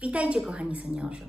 Witajcie, kochani seniorzy.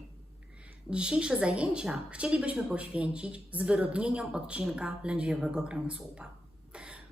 Dzisiejsze zajęcia chcielibyśmy poświęcić zwyrodnieniom odcinka lędźwiowego kręgosłupa,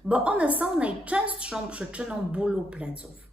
bo one są najczęstszą przyczyną bólu pleców.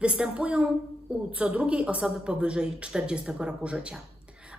Występują u co drugiej osoby powyżej 40 roku życia,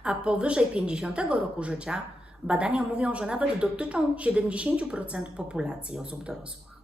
a powyżej 50 roku życia badania mówią, że nawet dotyczą 70% populacji osób dorosłych.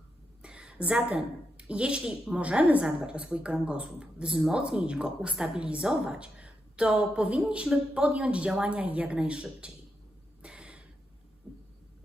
Zatem, jeśli możemy zadbać o swój kręgosłup, wzmocnić go, ustabilizować, to powinniśmy podjąć działania jak najszybciej.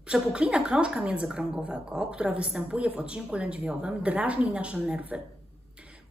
Przepuklina krążka międzykrągowego, która występuje w odcinku lędźwiowym, drażni nasze nerwy.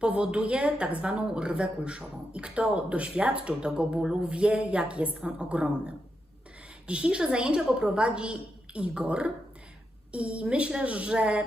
Powoduje tak zwaną rwę kulszową. I kto doświadczył tego bólu, wie, jak jest on ogromny. Dzisiejsze zajęcia poprowadzi Igor i myślę, że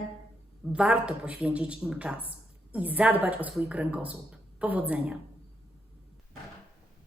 warto poświęcić im czas i zadbać o swój kręgosłup. Powodzenia!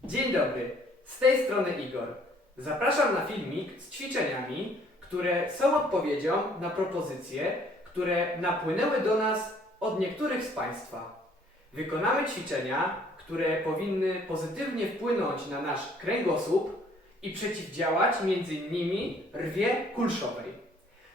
Dzień dobry, z tej strony Igor. Zapraszam na filmik z ćwiczeniami, które są odpowiedzią na propozycje, które napłynęły do nas od niektórych z Państwa. Wykonamy ćwiczenia, które powinny pozytywnie wpłynąć na nasz kręgosłup i przeciwdziałać m.in. rwie kulszowej.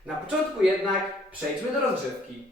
Na początku jednak przejdźmy do rozgrzewki.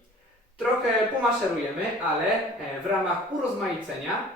Trochę pomaszerujemy, ale e, w ramach urozmaicenia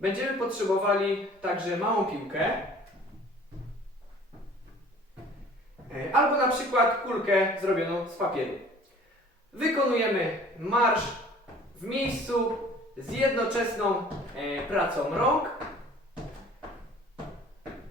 będziemy potrzebowali także małą piłkę e, albo na przykład kulkę zrobioną z papieru. Wykonujemy marsz w miejscu z jednoczesną e, pracą rąk,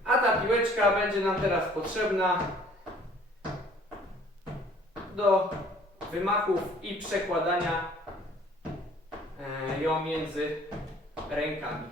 a ta piłeczka będzie nam teraz potrzebna do wymachów i przekładania e, ją między rękami.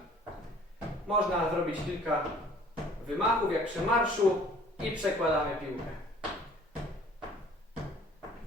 Można zrobić kilka wymachów jak przy marszu i przekładamy piłkę.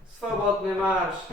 Swobodny marsz.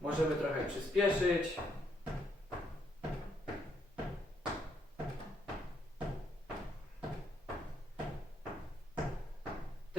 Możemy trochę przyspieszyć.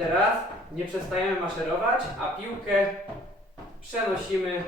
Teraz nie przestajemy maszerować, a piłkę przenosimy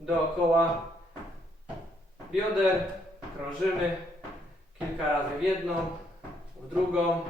dookoła bioder, krążymy kilka razy w jedną, w drugą.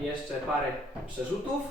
Jeszcze parę przerzutów.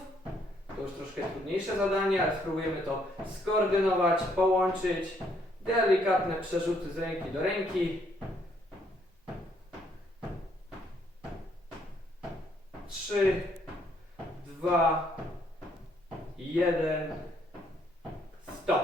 To już troszkę trudniejsze zadanie, ale spróbujemy to skoordynować, połączyć. Delikatne przerzuty z ręki do ręki. Trzy, dwa, jeden, stop.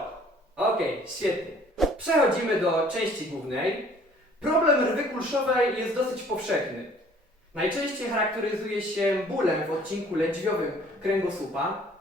Ok, świetnie. Przechodzimy do części głównej. Problem rwy kulszowej jest dosyć powszechny. Najczęściej charakteryzuje się bólem w odcinku lędźwiowym kręgosłupa.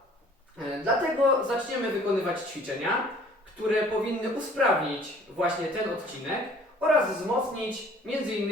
E, Dlatego zaczniemy wykonywać ćwiczenia, które powinny usprawnić właśnie ten odcinek oraz wzmocnić m.in.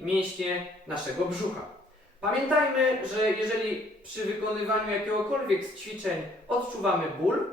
mięśnie naszego brzucha. Pamiętajmy, że jeżeli przy wykonywaniu jakiegokolwiek z ćwiczeń odczuwamy ból,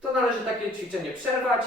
to należy takie ćwiczenie przerwać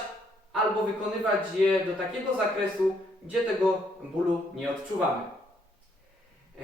albo wykonywać je do takiego zakresu, gdzie tego bólu nie odczuwamy. Yy,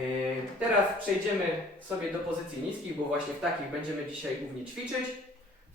Teraz przejdziemy sobie do pozycji niskich, bo właśnie w takich będziemy dzisiaj głównie ćwiczyć.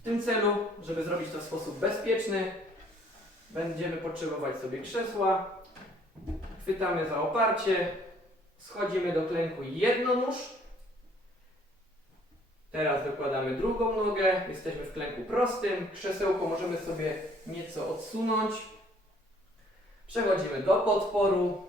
W tym celu, żeby zrobić to w sposób bezpieczny, będziemy potrzebować sobie krzesła. Chwytamy za oparcie, schodzimy do klęku jednonóż. Teraz dokładamy drugą nogę, jesteśmy w klęku prostym. Krzesełko możemy sobie nieco odsunąć. Przechodzimy do podporu,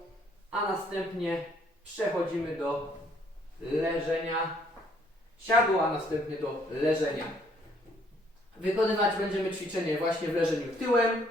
a następnie przechodzimy do leżenia. Siadło, a następnie do leżenia. Wykonywać będziemy ćwiczenie właśnie w leżeniu tyłem.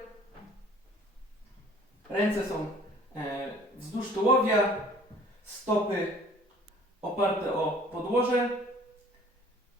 Ręce są e, wzdłuż tułowia, stopy oparte o podłoże.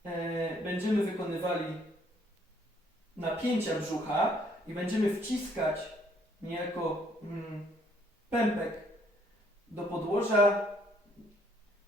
E, będziemy wykonywali napięcia brzucha i będziemy wciskać niejako mm, pępek do podłoża.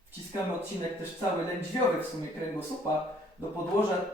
Wciskamy odcinek też cały lędźwiowy w sumie kręgosłupa do podłoża.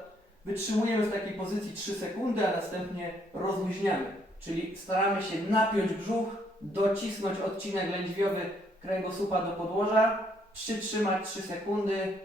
Wytrzymujemy w takiej pozycji 3 sekundy, a następnie rozluźniamy. Czyli staramy się napiąć brzuch, docisnąć odcinek lędźwiowy kręgosłupa do podłoża, przytrzymać 3 sekundy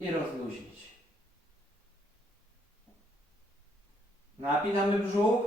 i rozluźnić. Napinamy brzuch,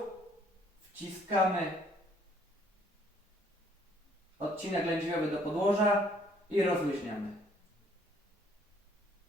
wciskamy odcinek lędźwiowy do podłoża i rozluźniamy.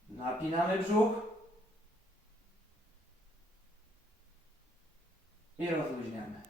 Napinamy brzuch i rozluźniamy.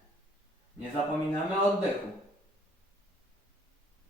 Nie zapominamy o oddechu.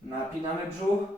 Napinamy brzuch.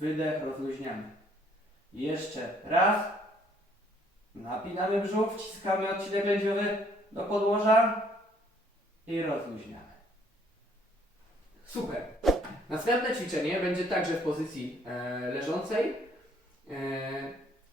Wydech, rozluźniamy. Jeszcze raz. Napinamy brzuch, wciskamy odcinek lędźwiowy do podłoża i rozluźniamy. Super. Następne ćwiczenie będzie także w pozycji e, leżącej. E,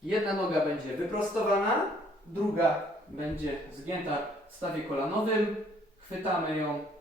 jedna noga będzie wyprostowana, druga będzie zgięta w stawie kolanowym. Chwytamy ją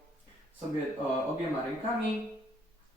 sobie o, obiema rękami.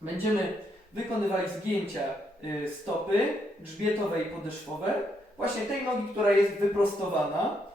Będziemy wykonywali zgięcia y, stopy grzbietowe i podeszwowe. Właśnie tej nogi, która jest wyprostowana.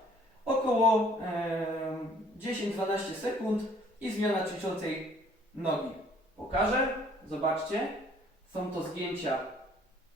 Około e, 10-12 sekund i zmiana ćwiczącej nogi. Pokażę. Zobaczcie. Są to zgięcia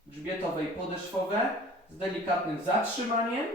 grzbietowe i podeszwowe z delikatnym zatrzymaniem.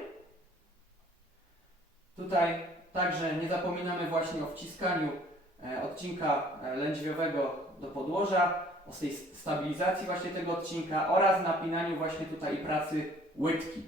Tutaj także nie zapominamy właśnie o wciskaniu e, odcinka e, lędźwiowego do podłoża, o tej stabilizacji właśnie tego odcinka oraz napinaniu właśnie tutaj i pracy łydki.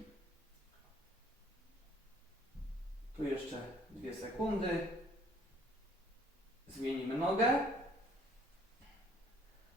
Tu jeszcze dwie sekundy. Zmienimy nogę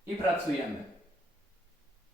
i pracujemy.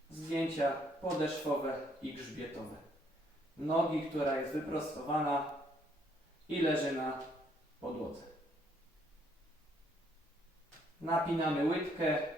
Zdjęcia podeszwowe i grzbietowe. Nogi, która jest wyprostowana i leży na podłodze. Napinamy łydkę.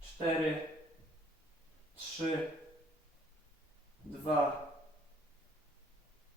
Cztery, trzy, dwa,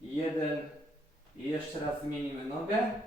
jeden. I jeszcze raz zmienimy nogę.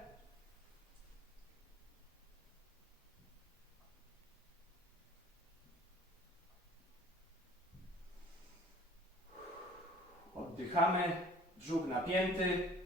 Oddychamy, brzuch napięty.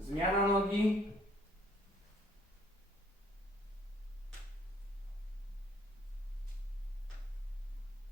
Zmiana nogi.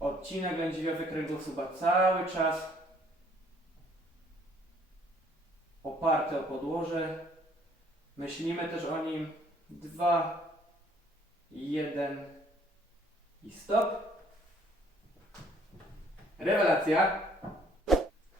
Odcinek lędźwiowy kręgosłupa cały czas oparty o podłoże. Myślimy też o nim. Dwa, jeden i stop. Rewelacja.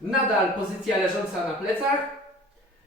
Nadal pozycja leżąca na plecach.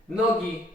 Nogi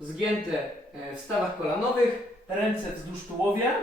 zgięte e, w stawach kolanowych. Ręce wzdłuż tułowia.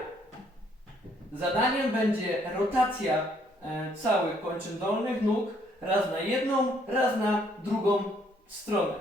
Zadaniem będzie rotacja e, całych kończyn dolnych nóg raz na jedną, raz na drugą stronę.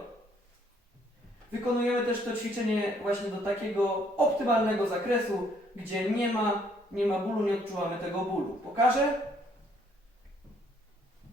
Wykonujemy też to ćwiczenie właśnie do takiego optymalnego zakresu, gdzie nie ma, nie ma bólu, nie odczuwamy tego bólu. Pokażę.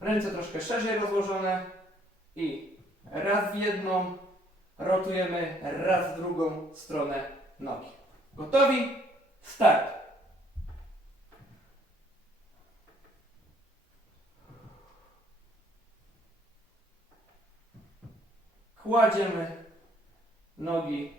Ręce troszkę szerzej rozłożone i raz w jedną rotujemy, raz w drugą stronę nogi. Gotowi? Start! Kładziemy nogi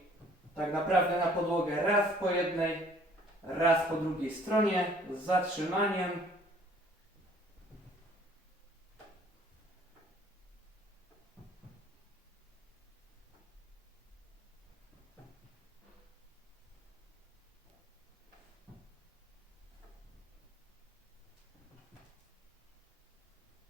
tak naprawdę na podłogę raz po jednej, raz po drugiej stronie z zatrzymaniem.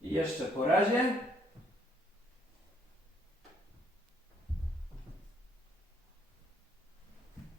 I jeszcze po razie.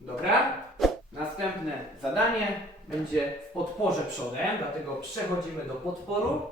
Dobra. Następne zadanie będzie w podporze przodem, dlatego przechodzimy do podporu.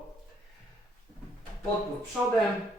Podpór przodem.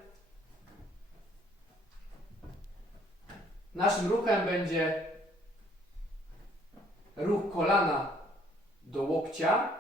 Naszym ruchem będzie ruch kolana do łokcia.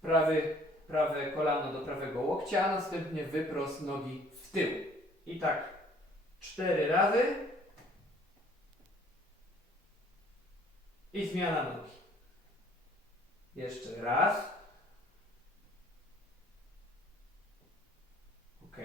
Prawy, prawe kolano do prawego łokcia, a następnie wyprost nogi w tył. I tak cztery razy. I zmiana nogi. Jeszcze raz. Ok.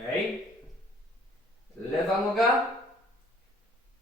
Lewa noga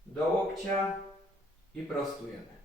do łokcia i prostujemy.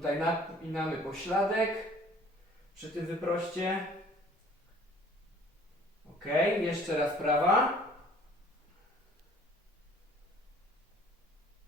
Tutaj napinamy pośladek przy tym wyproście. Ok, jeszcze raz prawa.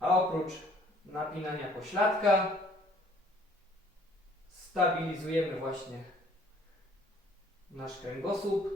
A oprócz napinania pośladka stabilizujemy właśnie nasz kręgosłup.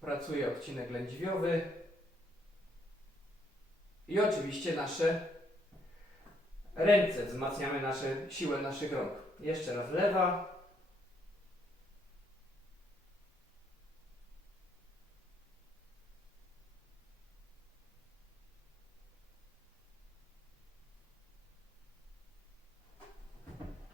Pracuje odcinek lędźwiowy i oczywiście nasze ręce. Wzmacniamy nasze, siłę naszych rąk. Jeszcze raz lewa.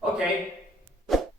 Ok.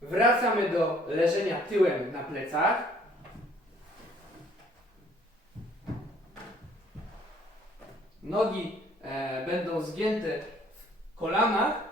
Wracamy do leżenia tyłem na plecach. Nogi e, będą zgięte w kolanach,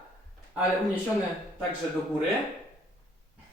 ale uniesione także do góry.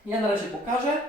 Ja na razie pokażę.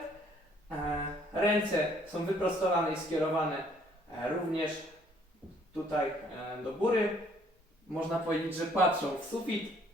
E, ręce są wyprostowane i skierowane e, również tutaj e, do góry. Można powiedzieć, że patrzą w sufit.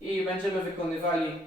I będziemy wykonywali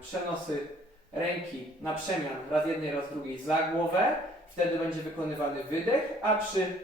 przenosy ręki na przemian raz jednej, raz drugiej za głowę. Wtedy będzie wykonywany wydech, a przy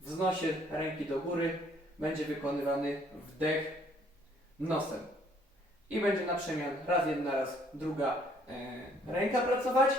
wznosie ręki do góry będzie wykonywany wdech nosem. I będzie na przemian raz jedna, raz druga e, ręka pracować.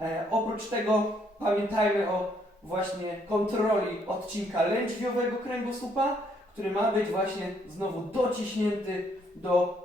E, oprócz tego pamiętajmy o właśnie kontroli odcinka lędźwiowego kręgosłupa, który ma być właśnie znowu dociśnięty do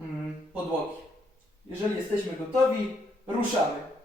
mm, podłogi. Jeżeli jesteśmy gotowi, ruszamy.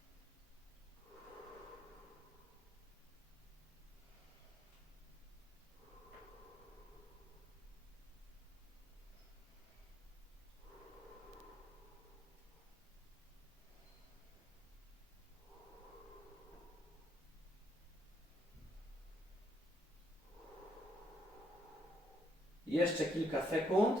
Jeszcze kilka sekund.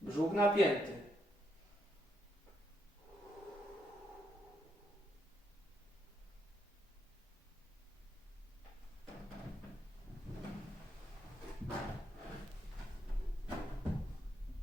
Brzuch napięty.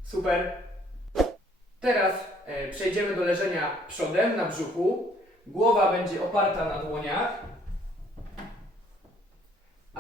Super. Teraz e, przejdziemy do leżenia przodem na brzuchu. Głowa będzie oparta na dłoniach.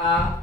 A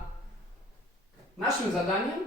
naszym zadaniem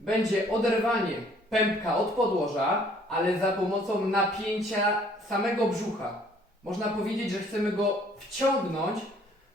będzie oderwanie pępka od podłoża, ale za pomocą napięcia samego brzucha. Można powiedzieć, że chcemy go wciągnąć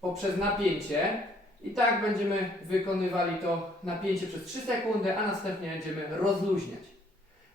poprzez napięcie i tak będziemy wykonywali to napięcie przez 3 sekundy, a następnie będziemy rozluźniać.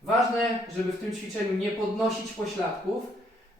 Ważne, żeby w tym ćwiczeniu nie podnosić pośladków,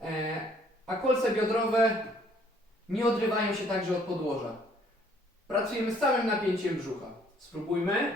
e, a kolce biodrowe nie odrywają się także od podłoża. Pracujemy z całym napięciem brzucha. Spróbujmy.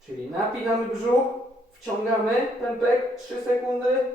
Czyli napinamy brzuch, wciągamy pępek 3 sekundy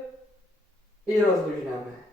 i rozluźniamy.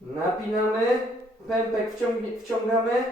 Napinamy, pępek wciągamy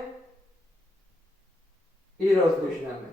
i rozluźniamy.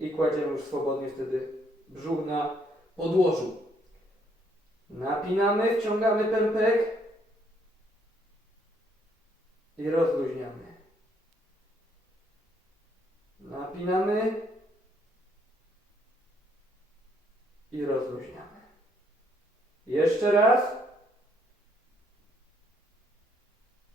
I kładziemy już swobodnie wtedy brzuch na podłożu. Napinamy, wciągamy pępek i rozluźniamy. Napinamy i rozluźniamy. Jeszcze raz.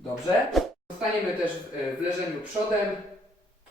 Dobrze. Zostaniemy też w, leżeniu przodem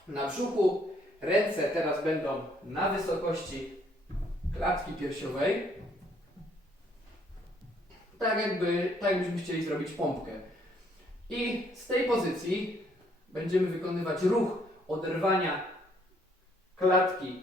na brzuchu. Ręce teraz będą na wysokości klatki piersiowej. Tak jakby, tak jakbyśmy chcieli zrobić pompkę. I z tej pozycji będziemy wykonywać ruch oderwania klatki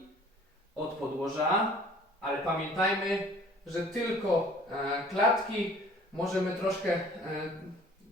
od podłoża, ale pamiętajmy, że tylko e, klatki możemy troszkę e,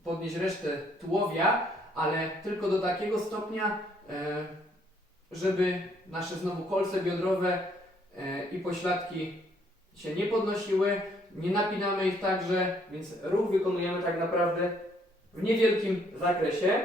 podnieść resztę tułowia, ale tylko do takiego stopnia, e, żeby nasze znowu kolce biodrowe e, i pośladki się nie podnosiły. Nie napinamy ich także, więc ruch wykonujemy tak naprawdę w niewielkim zakresie.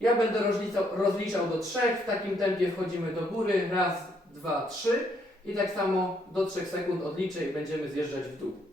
Ja będę rozliczał, rozliczał do trzech, w takim tempie wchodzimy do góry, raz, dwa, trzy i tak samo do 3 sekund odliczę i będziemy zjeżdżać w dół.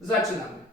Zaczynamy.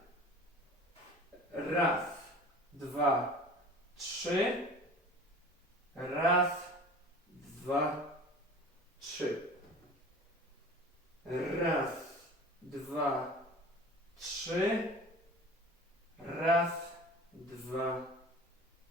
Raz, dwa, trzy. Raz, dwa, trzy. Raz, dwa, trzy. Raz, dwa,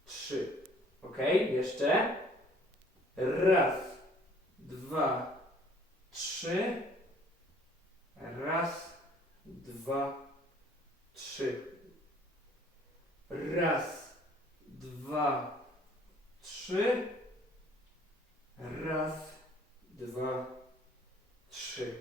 trzy. Ok, jeszcze. Raz, dwa, trzy. Raz, dwa, trzy. Raz, dwa, trzy. Raz, dwa, trzy.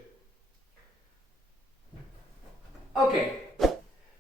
Ok,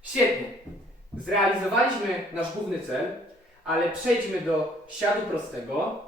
świetnie. Zrealizowaliśmy nasz główny cel, ale przejdźmy do siadu prostego,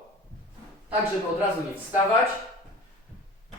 tak żeby od razu nie wstawać,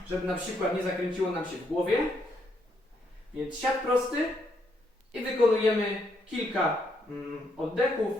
żeby na przykład nie zakręciło nam się w głowie. Więc siad prosty i wykonujemy kilka mm, oddechów.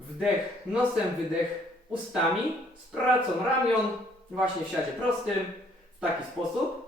Wdech nosem, wydech ustami z pracą ramion, właśnie w siadzie prostym, w taki sposób.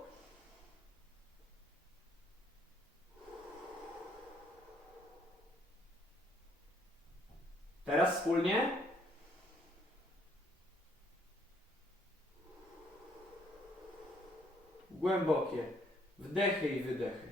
Teraz wspólnie. Głębokie wdechy i wydechy.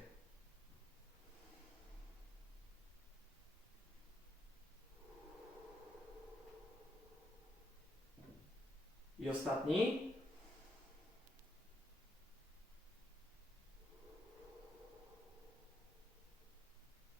Ostatni.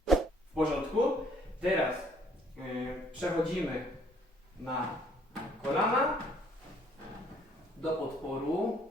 W porządku. Teraz yy, przechodzimy na kolana do podporu.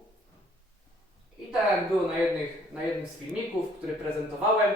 I tak jak było na, jednych, na jednym z filmików, który prezentowałem,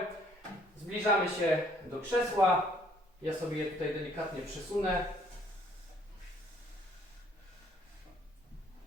zbliżamy się do krzesła. Ja sobie je tutaj delikatnie przesunę.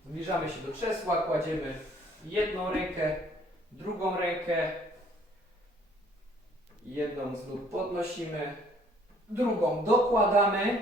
Zbliżamy się do krzesła, kładziemy jedną rękę, drugą rękę, jedną z nóg podnosimy, drugą dokładamy.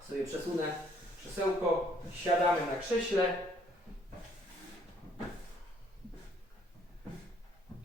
Sobie przesunę krzesełko, siadamy na krześle.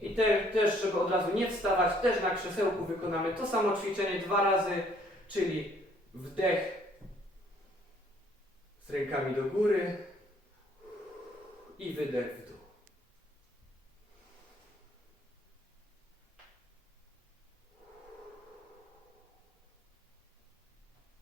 I te, też, żeby od razu nie wstawać, też na krzesełku wykonamy to samo ćwiczenie dwa razy, czyli wdech z rękami do góry i wydech w dół.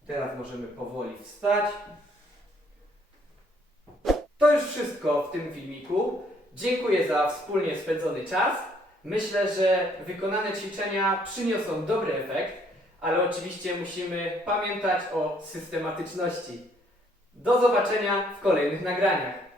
Teraz możemy powoli wstać. To już wszystko w tym filmiku. Dziękuję za wspólnie spędzony czas. Myślę, że wykonane ćwiczenia przyniosą dobry efekt, ale oczywiście musimy pamiętać o systematyczności. Do zobaczenia w kolejnych nagraniach.